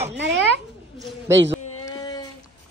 নিতেছেন না রে বেই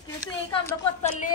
কিন্তু এই কামটা করতে পারলে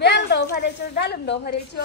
বেল দাও ফারেছো ডালিম দাও ফারেছো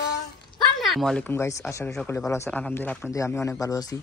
কম না আসসালামু আলাইকুম গাইস আশা করি সকলে ভালো আছেন আলহামদুলিল্লাহ আপনাদের আমি অনেক ভালো আছি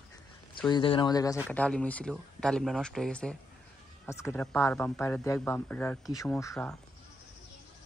সো এই দেখেন আমাদের কাছে একটা ডালিম হয়েছিল ডালিমটা নষ্ট হয়ে গেছে আজকে এটা পারবাম পারে দেখবাম এটার কি সমস্যা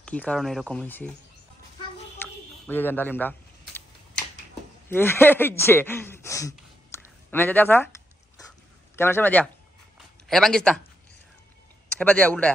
কি কারণে এরকম হয়েছে বুঝে যান ডালিমটা মেজে দিয়া ক্যামেরা সামনে দিয়া হে ভাঙ্গিস না হেবা দিয়া উল্টা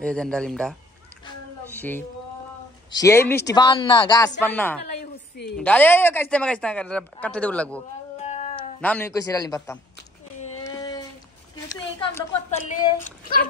এই দেন ডালিমটা সেই সেই মিষ্টি পান না গাছ পান না লাই হচ্ছে ডালে কাটতে মা কাটতে কাটতে দেবো লাগবো নাম নই কইছে ডালিম পারতাম কিন্তু এই কামটা করতে পারলে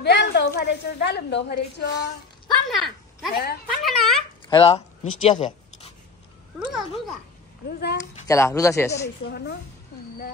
বেল দাও ফারেছো ডালিম দাও ফারেছো কম না না রে, কম না না হেবা মিষ্টি আছে রুজা রুজা রোজা চালা রোজা শেষ করেছ হনো না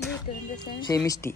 মিটে দেছে সেই মিষ্টি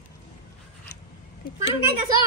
পান খাইতেছো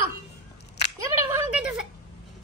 এবারে পান খাইতেছে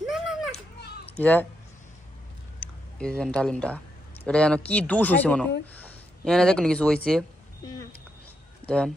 না না না এই এই যে ডালিমটা এটা যেন কি দোষ হয়েছে মনে। এখানে দেখুন কিছু হয়েছে। দেন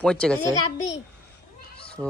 পৌঁছে গেছে। এই সো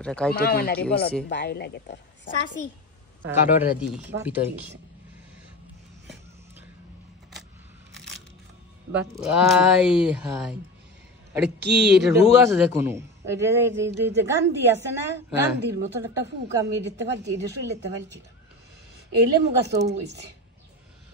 এটা কাইতে কি কি হয়েছে? বাই লাগে তোর। সাসি কাঠটা দি ভিতরে কি? আই হাই কি এটা রোগ আছে যে গান্ধী আছে না গান্ধীর মতন একটা ফুক আমি দিতে পারছি এটা লিখতে পারছি না। এই লেমু গাছও হয়েছে।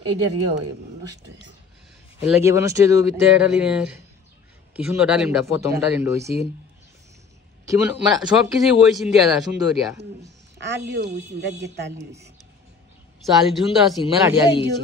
এইটার ইয়ে নষ্ট হয়েছে। এর লাগে নষ্ট হয়ে যাব বিদ্যা ডালিমের। কি সুন্দর ডালিমটা প্রথম ডালিমটা হয়েছি কি মনে মানে সব কিছুই হয়েছিল দিয়া দা সুন্দর আলিও হয়েছে রাজ্যের তালি হয়েছে। আলি সুন্দর আছি মেলা ডি আলি হয়েছে।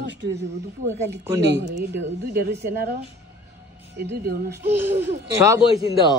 হয়ে কোনটি? দুইটা রয়েছে না এই নষ্ট সব হয়েছিল তো?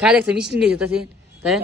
খাই দেখছে মিষ্টি নিয়ে যেতেছে তাই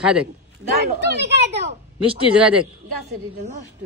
খাই দেখ। ডাল তুমি খাই দাও। মিষ্টি হয়েছে খাই দেখ। গাছের এটা নষ্ট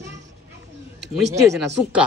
না? মিষ্টি হয়েছে না সুক্কা।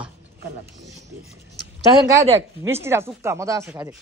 চাষেন খাই দেখ মিষ্টিটা সুক্কা মজা আছে খাই দেখ।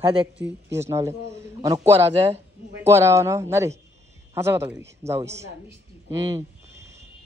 খাই দেখ তুই পিস নহলে অনেক করা যায় করা অন না। রে হাঁচা কথা কবি যাও হইছে। হুম।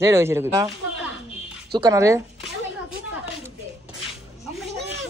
যেটা হয়েছে এরকম। সুক্কা না রে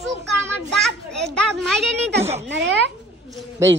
সুকা আমার দাঁত দাঁত মাইরে নিতেছেন না রে বেশ